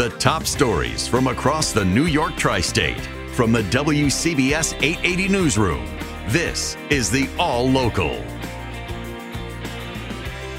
The top stories from across the New York tri state from the WCBS 880 Newsroom. This is the All Local.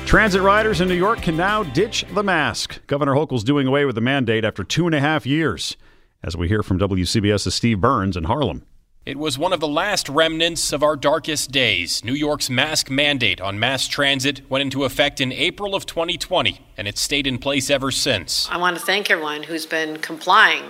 Transit riders in New York can now ditch the mask. Governor Hochul's doing away with the mandate after two and a half years. As we hear from WCBS's Steve Burns in Harlem. It was one of the last remnants of our darkest days. New York's mask mandate on mass transit went into effect in April of 2020, and it's stayed in place ever since. I want to thank everyone who's been complying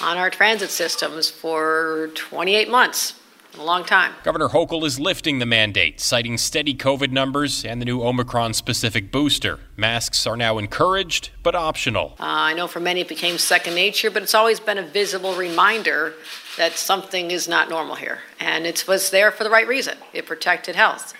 on our transit systems for 28 months a long time. Governor Hochul is lifting the mandate, citing steady COVID numbers and the new Omicron specific booster. Masks are now encouraged, but optional. Uh, I know for many it became second nature, but it's always been a visible reminder that something is not normal here. And it was there for the right reason it protected health.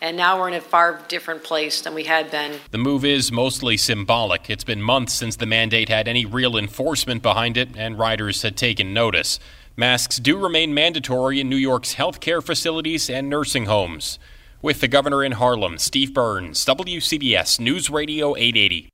And now we're in a far different place than we had been. The move is mostly symbolic. It's been months since the mandate had any real enforcement behind it, and riders had taken notice. Masks do remain mandatory in New York's healthcare facilities and nursing homes. With the governor in Harlem, Steve Burns, WCBS News Radio 880.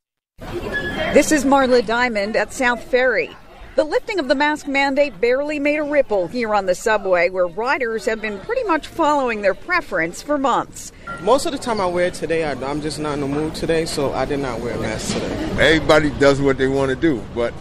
This is Marla Diamond at South Ferry. The lifting of the mask mandate barely made a ripple here on the subway, where riders have been pretty much following their preference for months. Most of the time I wear it today, I, am just not in the mood today, so I did not wear a mask today. Everybody does what they want to do, but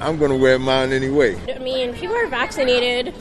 I'm going to wear mine anyway. I mean, people are vaccinated.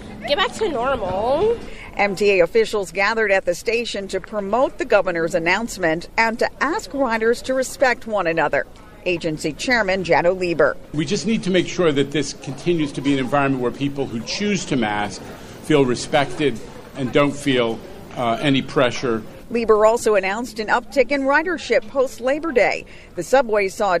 Get back to normal. MTA officials gathered at the station to promote the governor's announcement and to ask riders to respect one another. Agency Chairman Janno Lieber. We just need to make sure that this continues to be an environment where people who choose to mask feel respected and don't feel uh, any pressure Lieber also announced an uptick in ridership post Labor Day. The subway saw a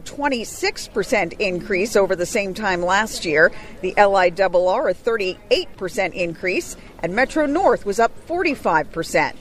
26% increase over the same time last year. The LIRR a 38% increase, and Metro North was up 45%.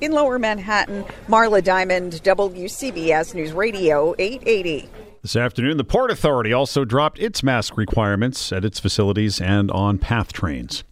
In Lower Manhattan, Marla Diamond, WCBS News Radio 880. This afternoon, the Port Authority also dropped its mask requirements at its facilities and on PATH trains.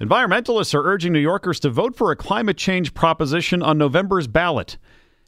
Environmentalists are urging New Yorkers to vote for a climate change proposition on November's ballot.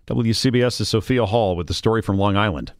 WCBS's Sophia Hall with the story from Long Island.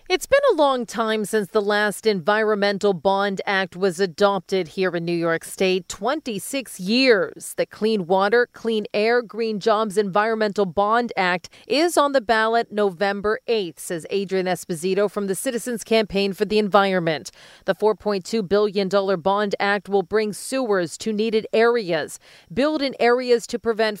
It's been a long time since the last Environmental Bond Act was adopted here in New York State 26 years. The Clean Water, Clean Air, Green Jobs Environmental Bond Act is on the ballot November 8th, says Adrienne Esposito from the Citizens Campaign for the Environment. The $4.2 billion Bond Act will bring sewers to needed areas, build in areas to prevent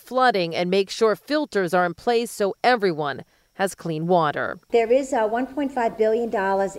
flooding, and make sure filters are in place so everyone has clean water. There is uh, $1.5 billion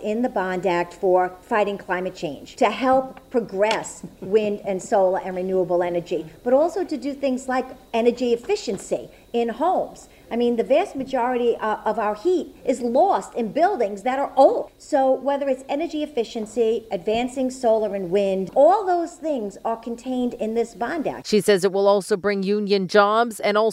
in the Bond Act for fighting climate change to help progress wind and solar and renewable energy, but also to do things like energy efficiency in homes. I mean, the vast majority uh, of our heat is lost in buildings that are old. So, whether it's energy efficiency, advancing solar and wind, all those things are contained in this bond act. She says it will also bring union jobs and all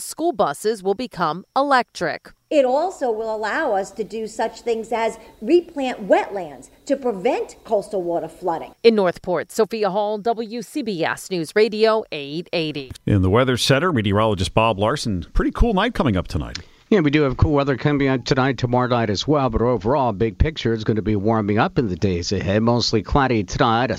school buses will become electric. It also will allow us to do such things as replant wetlands to prevent coastal water flooding. In Northport, Sophia Hall, WCBS News Radio 880. In the Weather Center, meteorologist Bob Larson. Pretty cool night coming up tonight. Yeah, we do have cool weather coming out tonight, tomorrow night as well. But overall, big picture is going to be warming up in the days ahead. Mostly cloudy tonight, a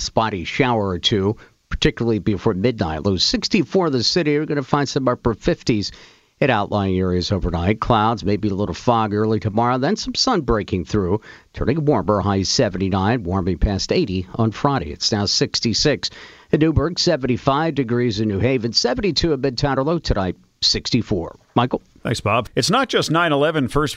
spotty shower or two, particularly before midnight. Low 64 in the city. We're going to find some upper 50s in outlying areas overnight. Clouds, maybe a little fog early tomorrow, then some sun breaking through, turning warmer, high 79, warming past 80 on Friday. It's now 66. In Newburgh, 75 degrees in New Haven, 72 in Midtown, or low tonight, 64. Michael? Thanks, Bob. It's not just 9 11 first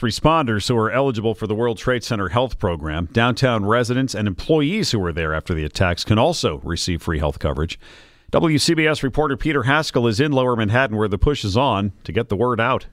responders who are eligible for the World Trade Center health program. Downtown residents and employees who were there after the attacks can also receive free health coverage. WCBS reporter Peter Haskell is in Lower Manhattan where the push is on to get the word out.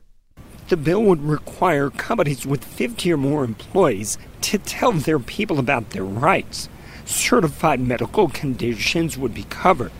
The bill would require companies with 50 or more employees to tell their people about their rights. Certified medical conditions would be covered.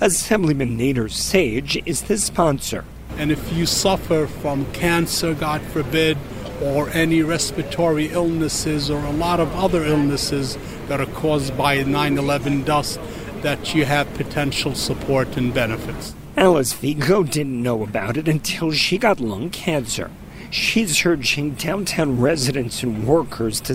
Assemblyman Nader Sayegh is the sponsor. And if you suffer from cancer, God forbid, or any respiratory illnesses or a lot of other illnesses that are caused by 9 11 dust, that you have potential support and benefits. Alice Vigo didn't know about it until she got lung cancer. She's urging downtown residents and workers to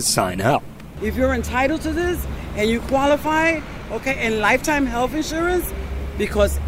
sign up. If you're entitled to this and you qualify, okay, and lifetime health insurance, because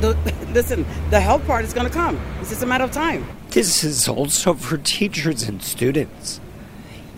the, listen, the help part is going to come. It's just a matter of time. This is also for teachers and students.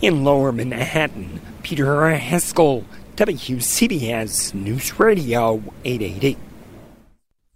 In lower Manhattan, Peter Haskell, WCBS News Radio 880.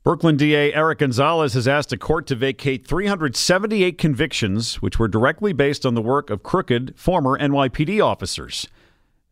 Brooklyn DA Eric Gonzalez has asked a court to vacate 378 convictions which were directly based on the work of crooked former NYPD officers.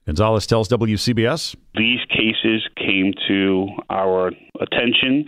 Gonzalez tells WCBS These cases came to our attention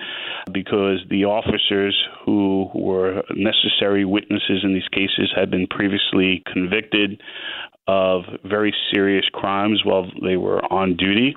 because the officers who were necessary witnesses in these cases had been previously convicted of very serious crimes while they were on duty.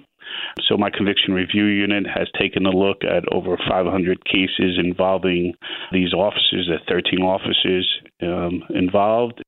So, my conviction review unit has taken a look at over 500 cases involving these officers, the 13 officers um, involved.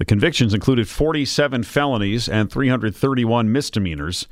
The convictions included 47 felonies and 331 misdemeanors.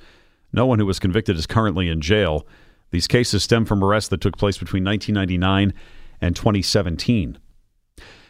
No one who was convicted is currently in jail. These cases stem from arrests that took place between 1999 and 2017.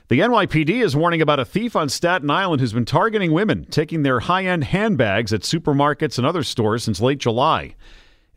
The NYPD is warning about a thief on Staten Island who's been targeting women, taking their high end handbags at supermarkets and other stores since late July.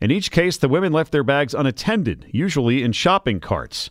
In each case, the women left their bags unattended, usually in shopping carts.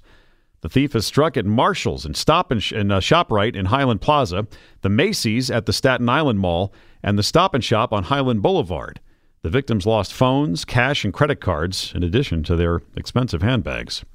The thief has struck at Marshall's and Stop and, Sh- and uh, ShopRite in Hylan Plaza, the Macy's at the Staten Island Mall, and the Stop and Shop on Hylan Boulevard. The victims lost phones, cash, and credit cards, in addition to their expensive handbags.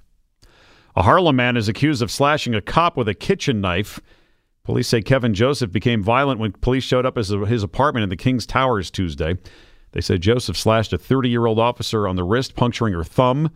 A Harlem man is accused of slashing a cop with a kitchen knife. Police say Kevin Joseph became violent when police showed up at his apartment in the King's Towers Tuesday. They say Joseph slashed a 30 year old officer on the wrist, puncturing her thumb.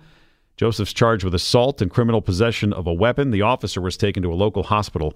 Joseph's charged with assault and criminal possession of a weapon. The officer was taken to a local hospital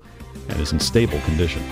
and is in stable condition.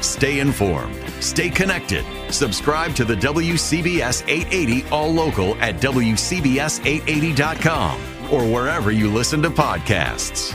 Stay informed. Stay connected. Subscribe to the WCBS 880 All Local at WCBS880.com or wherever you listen to podcasts.